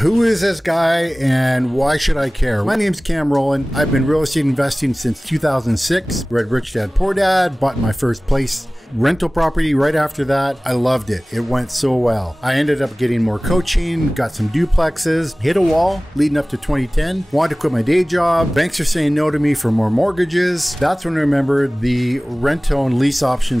Who is this guy and why should I care? My name's Cam Rowland. I've been real estate investing since 2006. Read Rich Dad Poor Dad, bought my first place rental property right after that. I loved it. It went so well. I ended up getting more coaching, got some duplexes, hit a wall leading up to 2010, wanted to quit my day job. Banks are saying no to me for more mortgages. That's when I remembered the rent own lease option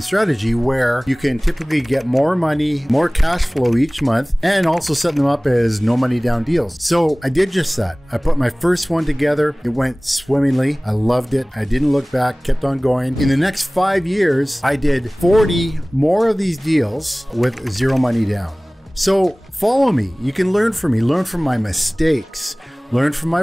strategy where you can typically get more money, more cash flow each month, and also set them up as no money down deals. So I did just that. I put my first one together. It went swimmingly. I loved it. I didn't look back, kept on going. In the next five years, I did 40 more of these deals with zero money down. So follow me. You can learn from me, learn from my mistakes, learn from my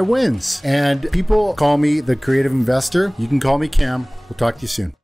wins. And people call me the creative investor. You can call me Cam. We'll talk to you soon.